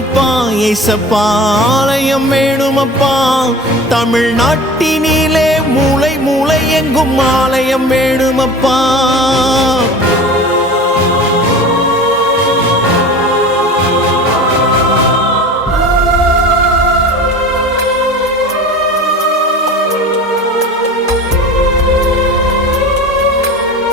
வேணுமப்பா ஏசப்பா. ஆலயம் வேணுமப்பா. தமிழ்நாட்டினிலே மூளை மூளை எங்கும் ஆலயம் வேணுமப்பா.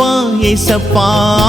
வேணுமப்பா ஏசப்பா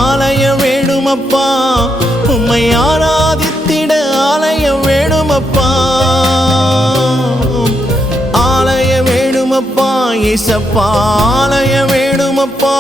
ஆலயம் வேணுமப்பா. உம்மை ஆராதித்திட ஆலயம் வேணுமப்பா. ஆலயம் வேணுமப்பா ஏசப்பா ஆலயம் வேணுமப்பா.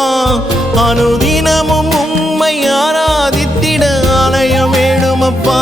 அனுதினமும் உம்மை ஆராதித்திட ஆலயம் வேணுமப்பா.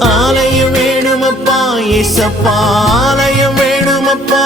ஆலயம் வேணுமப்பா ஏசப்பா ஆலயம் வேணுமப்பா.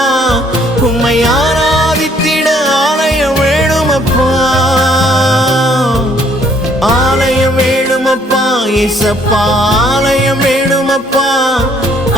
உம்மை ஆராதித்த வேணுமப்பா ஆலயம் வேணுமப்பா இசப்பா ஆலயம் வேணுமப்பா.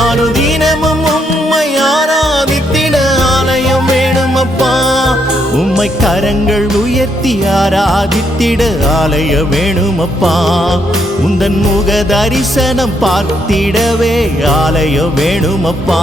அனுதினமும் ஆலயம் உம்மை கரங்கள் உயர்த்தி ஆராதித்திட ஆலய வேணுமப்பா. உந்தன் முக தரிசனம் பார்த்திடவே ஆலய வேணுமப்பா.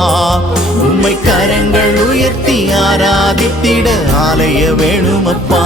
உம்மை கரங்கள் உயர்த்தி ஆராதித்திட ஆலய வேணுமப்பா.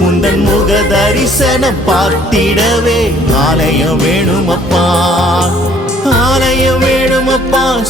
உந்தன் முக தரிசனம் பார்த்திடவே ஆலய வேணுமப்பா.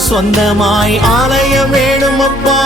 வேணுமப்பா சொந்தமாய் ஆலயம் வேணுமப்பா.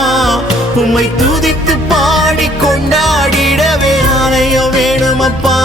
உம்மை துதித்து பாடி கொண்டாடிடவே ஆலயம் வேணும் அப்பா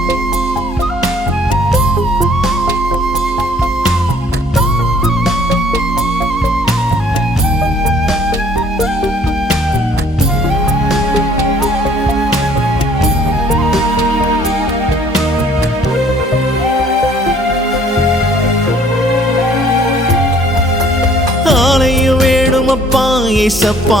ஆலயம் வேணுமப்பா ஏசப்பா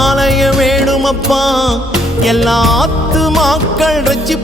ஆலயம் வேணுமப்பா. எல்லா ஆத்துமாக்கள்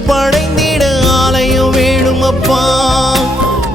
படைந்திட ஆலயம் வேணுமப்பா.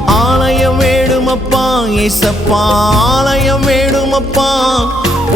ஆலயம் வேணுமப்பா ஏசப்பா ஆலயம் வேணுமப்பா.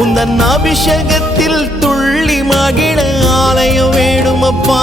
உந்தன் அபிஷேகத்தில் துள்ளி மகிழ ஆலயம் வேணுமப்பா.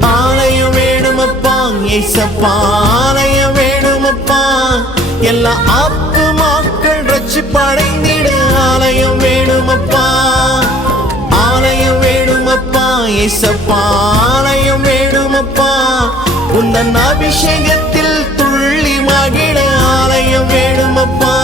ஆலயம் வேணுமப்பா ஏசப்பா ஆலயம் வேணுமப்பா. எல்லா ஆத்து வேணுமப்பா வேணுமப்பா. உந்தன் அபிஷேகத்தில் துள்ளி மகிழ ஆலயம் வேணுமப்பா.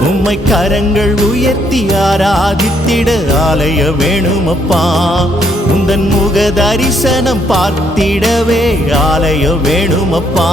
உம்மை கரங்கள் உயர்த்தி ஆராதித்திட ஆலய வேணுமப்பா. உந்தன் முக தரிசனம் பார்த்திடவே ஆலய வேணுமப்பா.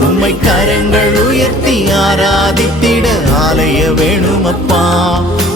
உம்மை கரங்கள் உயர்த்தி ஆராதித்திட ஆலய வேணுமப்பா.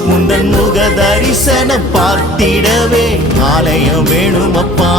உந்தன் முக தரிசனம் பார்த்திடவே ஆலயம் வேணுமப்பா.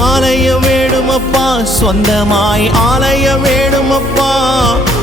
ஆலயம் வேணுமப்பா. சொந்தமாய் ஆலயம் வேணுமப்பா.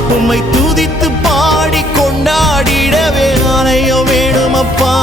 உம்மை துதித்து பாடி கொண்டாடிடவே. ஆலயம் வேணுமப்பா.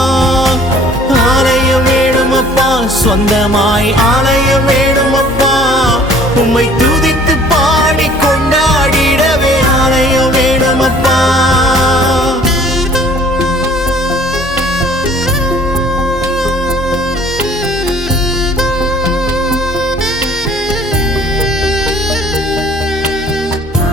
ஆலயம் வேணுமப்பா. சொந்தமாய் ஆலயம்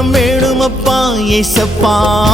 ஆலயம் வேணுமப்பா ஏசப்பா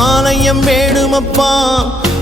ஆலயம் வேணுமப்பா.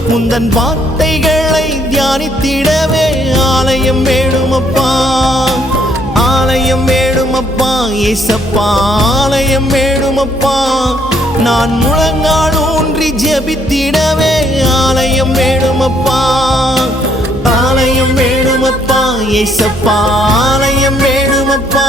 முந்தன் வார்த்தைகளை தியானித்திடவே ஆலயம் வேணுமப்பா. ஆலயம் வேணுமப்பா ஏசப்பா ஆலயம் வேணுமப்பா. நான் முழங்கால் ஊன்றி ஜெபித்திடவே ஆலயம் வேணுமப்பா. ஆலயம் வேணுமப்பா ஏசப்பா ஆலயம் வேணுமப்பா.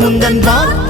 முந்தன் வார்த்தை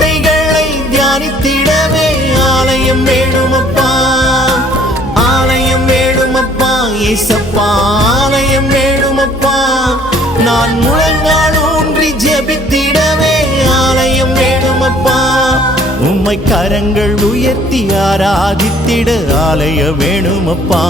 உம்மை கரங்கள் உயர்த்தி ஆராதித்திட ஆலய வேணுமப்பா.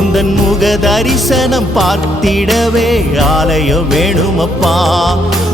உந்தன் முக தரிசனம் பார்த்திடவே ஆலய வேணுமப்பா.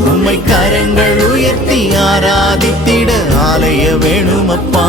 உம்மை கரங்கள் உயர்த்தி ஆராதித்திட ஆலய வேணுமப்பா.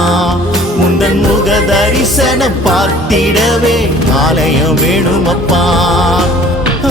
உந்தன் முக தரிசனம் பார்த்திடவே ஆலயம் வேணுமப்பா.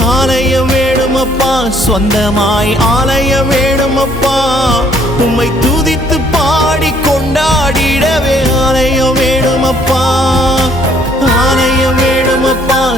ஆலயம் வேணுமப்பா சொந்தமாய் ஆலயம் வேணுமப்பா. உம்மை தூ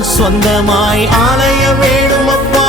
சொந்தமாய் ஆலய வேணுமப்பா. உம்மை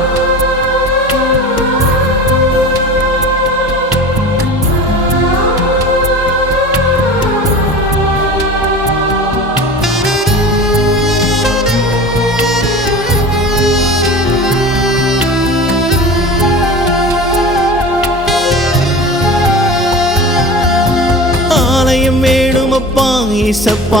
ஆலயம் வேணுமப்பா ஈசப்பா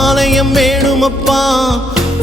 ஆலயம் வேணுமப்பா.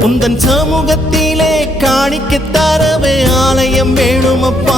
உந்தன் சமூகத்திலே காணிக்க தரவே ஆலயம் வேணுமப்பா.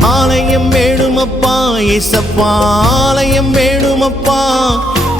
ஆலயம் வேணுமப்பா ஈசப்பா ஆலயம் வேணுமப்பா.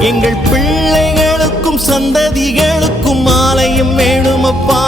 எங்கள் பிள்ளைகளுக்கும் சந்ததிகளுக்கும் ஆலயம் வேணுமப்பா.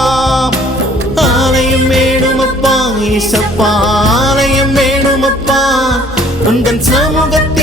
ஆலயம் வேணுமப்பா ஈசப்பா ஆலயம் வேணுமப்பா. உந்தன் சமூகத்தில்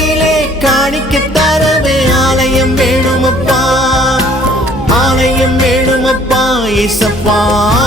வேணுமப்பா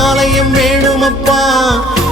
ஆலயம் வேணுமப்பா.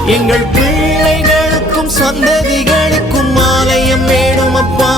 எங்கள் பிள்ளைகளுக்கும் சந்ததிகளுக்கும் ஆலயம் வேணுமப்பா.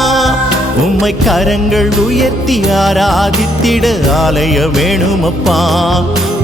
உம்மை கரங்கள் உயர்த்தி ஆராதித்திட ஆலய வேணுமப்பா.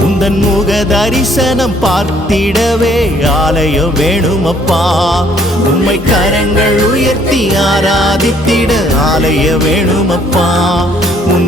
உந்தன் முக தரிசனம் பார்த்திடவே ஆலய வேணுமப்பா. உம்மை கரங்கள் உயர்த்தி ஆராதித்திட ஆலய வேணுமப்பா.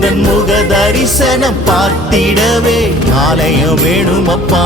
உந்தன் முக தரிசனம் பார்த்திடவே. ஆலயம் வேணுமப்பா.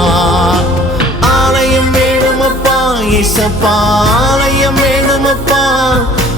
ஆலயம் வேணுமப்பா இசப்பா. ஆலயம் வேணுமப்பா.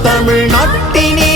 தமிழ்நாட்டினே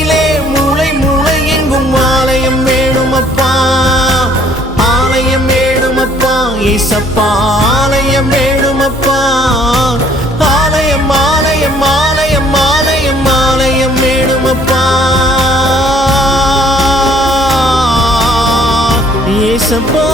ஏசப்பா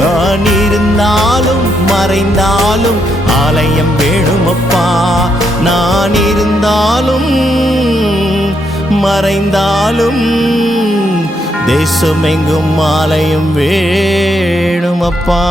நான் இருந்தாலும் மறைந்தாலும் ஆலயம் வேணுமப்பா. நான் இருந்தாலும் மறைந்தாலும் தேசமெங்கும் ஆலயம் வேணுமப்பா.